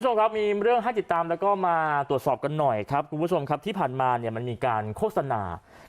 คุณผู้ชมครับมีเรื่องให้ติดตามแล้วก็มาตรวจสอบกันหน่อยครับคุณผู้ชมครับที่ผ่านมาเนี่ยมันมีการโฆษณา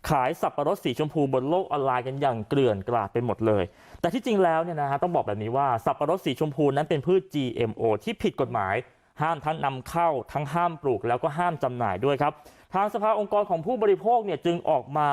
ขายสับปะรดสีชมพูบนโลกออนไลน์กันอย่างเกลื่อนกลาดไปหมดเลย แต่ที่จริงแล้วเนี่ยนะฮะต้องบอกแบบนี้ว่าสับปะรดสีชมพูนั้นเป็นพืช GMO ที่ผิดกฎหมาย ห้ามทั้งนำเข้าทั้งห้ามปลูกแล้วก็ห้ามจำหน่ายด้วยครับ ทางสภาองค์กรของผู้บริโภคเนี่ยจึงออกมา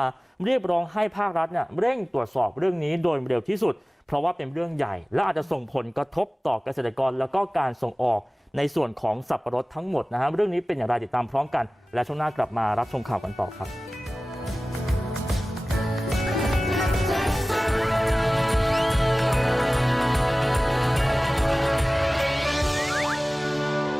เรียกร้องให้ภาครัฐเนี่ยเร่งตรวจสอบเรื่องนี้โดยเร็วที่สุด เพราะว่าเป็นเรื่องใหญ่ และอาจจะส่งผลกระทบต่อเกษตรกรแล้วก็การส่งออก ในส่วนของสับปะรดทั้งหมดนะฮะเรื่องนี้เป็นอย่างไรติดตามพร้อมกัน และช่วงหน้ากลับมารับชมข่าวกันต่อครับ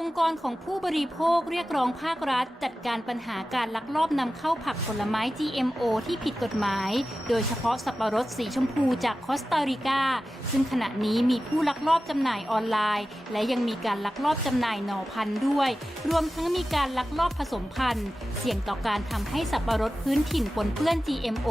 องค์กรของผู้บริโภคเรียกร้องภาครัฐ จัดการปัญหาการลักลอบนำเข้าผักผลไม้ GMO ที่ผิดกฎหมาย โดยเฉพาะสับปะรดสีชมพูจากคอสตาริกา ซึ่งขณะนี้มีผู้ลักลอบจำหน่ายออนไลน์ และยังมีการลักลอบจำหน่ายหน่อพันธุ์ด้วย รวมทั้งมีการลักลอบผสมพันธุ์ เสี่ยงต่อการทำให้สับปะรดพื้นถิ่นปนเปื้อน GMO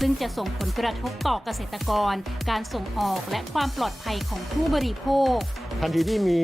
ซึ่งจะส่งผลกระทบต่อเกษตรกร การส่งออกและความปลอดภัยของผู้บริโภค ทันทีที่มี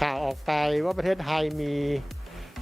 ข่าวออกไปว่าประเทศไทยมี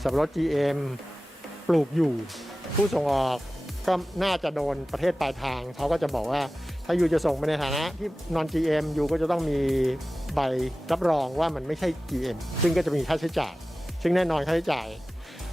สับปะรด GM ปลูกอยู่ ผู้ส่งออกก็น่าจะโดนประเทศปลายทาง เขาก็จะบอกว่าถ้าอยู่จะส่งไปในฐานะที่นอน GM อยู่ก็จะต้องมีใบรับรองว่ามันไม่ใช่ GM ซึ่งก็จะมีค่าใช้จ่าย ซึ่งแน่นอนค่าใช้จ่าย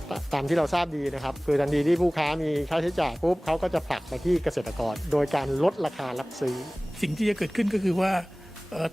ตตามที่เราทราบดีนะครับ คือทันทีที่ผู้ค้ามีค่าใช้จ่ายปุ๊บเขาก็จะผลักไปที่เกษตรกร โดยการลดราคารับซื้อ สิ่งที่จะเกิดขึ้นก็คือว่า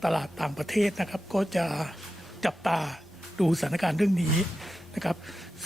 ตลาดต่างประเทศนะครับก็จะ จับตาดูสถานการณ์เรื่องนี้นะครับ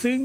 ซึ่ง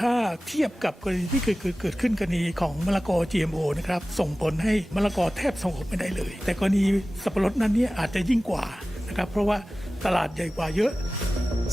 ถ้าเทียบกับกรณีที่เคยเกิดเกิดขึ้นกรณีของมะละกอ GMO นะครับ ส่งผลให้มะละกอแทบส่งออกไม่ได้เลย แต่กรณีสับปะรดนั้นเนี่ยอาจจะยิ่งกว่านะครับ เพราะว่าตลาดใหญ่กว่าเยอะ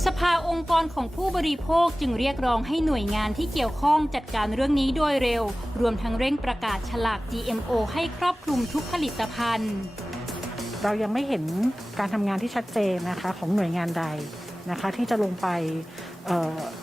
สภาองค์กรของผู้บริโภคจึงเรียกร้องให้หน่วยงานที่เกี่ยวข้องจัดการเรื่องนี้โดยเร็ว รวมทั้งเร่งประกาศฉลาก GMO ให้ครอบคลุมทุกผลิตภัณฑ์ เรายังไม่เห็นการทำงานที่ชัดเจนนะคะของหน่วยงานใดนะคะที่จะลงไป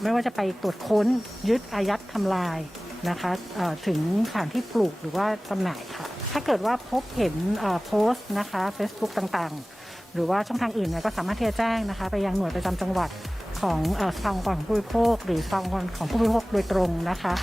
ไม่ว่าจะไปตรวจค้นยึดอายัดทำลายนะคะถึงสถานที่ปลูกหรือว่าจำหน่ายค่ะ ถ้าเกิดว่าพบเห็นโพสต์นะคะ Facebook ต่างๆ หรือว่าช่องทางอื่นเนี่ยก็สามารถที่จะแจ้งนะคะ ไปยังหน่วยประจำจังหวัดของสภาองค์กรของผู้บริโภค หรือสภาองค์กรของผู้บริโภคโดยตรงนะคะ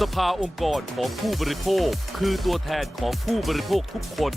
สภาองค์กรของผู้บริโภค คือตัวแทนของผู้บริโภคทุกคน